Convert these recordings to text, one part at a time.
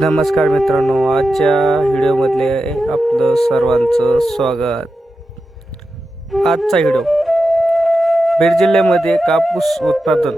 नमस्कार मित्रांनो आजच्या व्हिडिओमधले आपलं सर्वांचं स्वागत. आजचा व्हिडिओ बीड जिल्ह्यामध्ये कापूस उत्पादन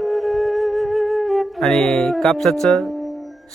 आणि कापसाचं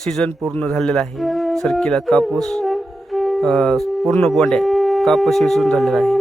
सीझन पूर्ण झालेलं आहे. सरकीला कापूस पूर्ण बोंड्या कापूस विसून झालेला आहे.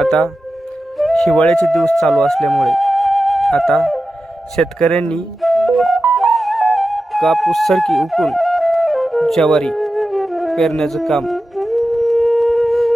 आता हिवाळ्याचे दिवस चालू असल्यामुळे आता शेतकऱ्यांनी कापूस सरकी उकून ज्वारी पेरण्याचं काम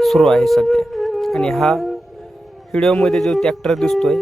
सुरू आहे सध्या. आणि हा व्हिडिओमध्ये जो ट्रॅक्टर दिसतोय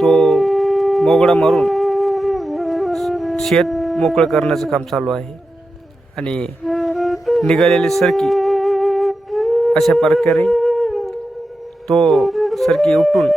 तो मोगडा मारून शेत मोकळं करण्याचं काम चालू आहे. आणि निघालेली सरकी अशा प्रकारे तो सरकी उठून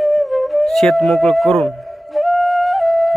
शेत मोकळं करून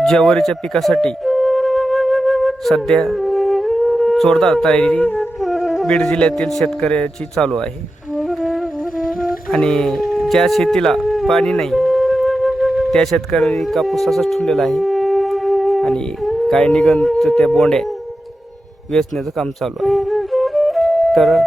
ज्वारीच्या पिकासाठी सध्या जोरदार तयारी बीड जिल्ह्यातील शेतकऱ्याची चालू आहे. आणि ज्या शेतीला पाणी नाही त्या शेतकऱ्यांनी कापूस असाच ठेवलेला आहे. आणि काय निगंत त्या बोंड्या वेचण्याचं काम चालू आहे. तर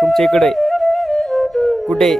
तुमच्या इकडे कुठे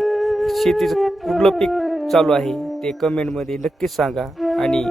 शेतीचं कुठलं पीक चालू आहे ते कमेंटमध्ये नक्कीच सांगा. आणि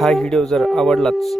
हा व्हिडिओ जर आवडलाच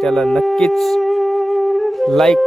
त्याला नक्कीच लाईक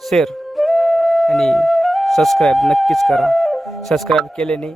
शेअर आणि सबस्क्राईब नक्कीच करा. सबस्क्राईब केल्याने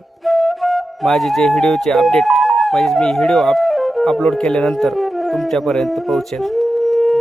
माझे जे व्हिडिओचे अपडेट म्हणजे मी व्हिडिओ अप अपलोड केल्यानंतर तुमच्यापर्यंत पोहोचेल.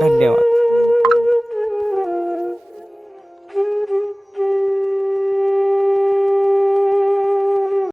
धन्यवाद.